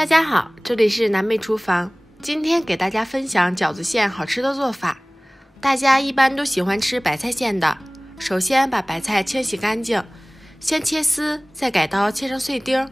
大家好，这里是南妹厨房。今天给大家分享饺子馅好吃的做法。大家一般都喜欢吃白菜馅的。首先把白菜清洗干净，先切丝，再改刀切成碎丁。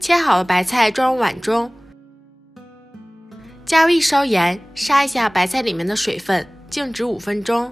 切好的白菜装入碗中，加入一勺盐，杀一下白菜里面的水分，静止五分钟。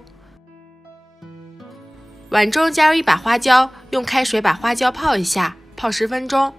碗中加入一把花椒，用开水把花椒泡一下，泡十分钟。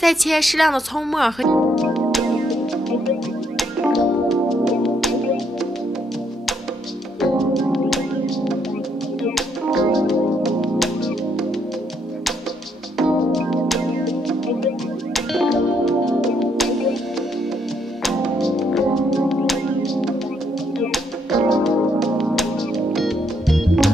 再切适量的葱末和。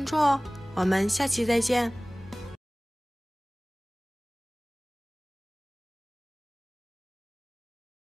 关注哦，我们下期再见。